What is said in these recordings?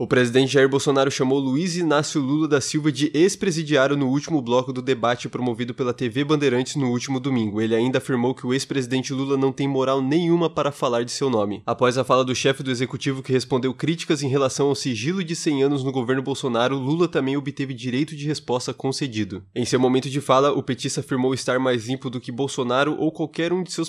O presidente Jair Bolsonaro chamou Luiz Inácio Lula da Silva de ex-presidiário no último bloco do debate promovido pela TV Bandeirantes no último domingo. Ele ainda afirmou que o ex-presidente Lula não tem moral nenhuma para falar de seu nome. Após a fala do chefe do executivo que respondeu críticas em relação ao sigilo de 100 anos no governo Bolsonaro, Lula também obteve direito de resposta concedido. Em seu momento de fala, o petista afirmou estar mais limpo do que Bolsonaro ou qualquer um de seus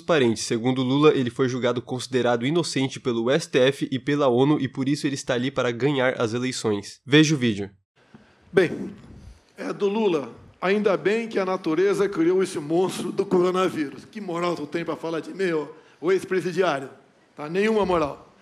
parentes. Segundo Lula, ele foi julgado considerado inocente pelo STF e pela ONU e por isso ele está ali para ganhar ganhar as eleições. Veja o vídeo. Bem, é do Lula. Ainda bem que a natureza criou esse monstro do coronavírus. Que moral tu tem para falar de mim, o ex-presidiário? Tá? Nenhuma moral.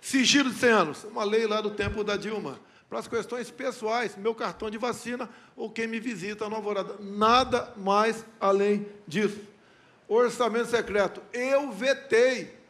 Sigilo de 100 anos, uma lei lá do tempo da Dilma. Para as questões pessoais, meu cartão de vacina ou quem me visita na alvorada. Nada mais além disso. Orçamento secreto. Eu vetei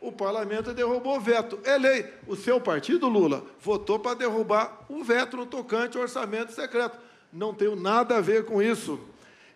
o parlamento derrubou o veto. É lei. O seu partido, Lula, votou para derrubar o veto no tocante ao orçamento secreto. Não tenho nada a ver com isso.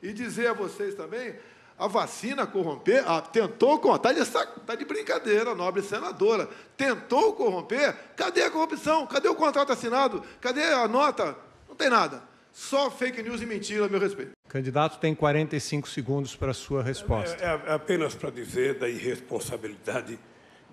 E dizer a vocês também, a vacina corromper, ah, tentou corromper, está de, tá de brincadeira, nobre senadora, tentou corromper, cadê a corrupção? Cadê o contrato assinado? Cadê a nota? Não tem nada. Só fake news e mentira a meu respeito. Candidato tem 45 segundos para a sua resposta. É, é, é apenas para dizer da irresponsabilidade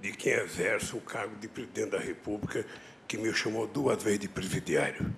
de quem exerce o cargo de presidente da República, que me chamou duas vezes de presidiário.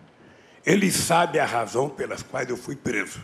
Ele sabe a razão pelas quais eu fui preso.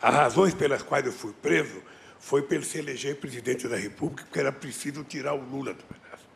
As razões pelas quais eu fui preso foi para ele se eleger presidente da República, porque era preciso tirar o Lula do pedaço.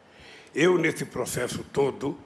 Eu, nesse processo todo,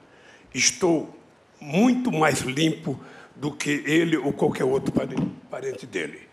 estou muito mais limpo do que ele ou qualquer outro parente dele,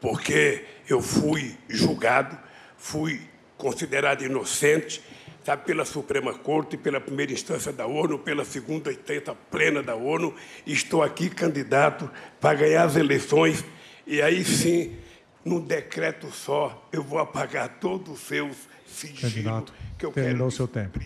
porque eu fui julgado, fui considerado inocente sabe, pela Suprema Corte, pela primeira instância da ONU, pela segunda instância plena da ONU. Estou aqui candidato para ganhar as eleições e aí sim, num decreto só, eu vou apagar todos os seus sigilos que eu terminou quero. seu tempo.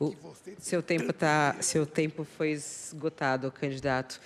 O seu tempo tá, seu tempo foi esgotado, candidato.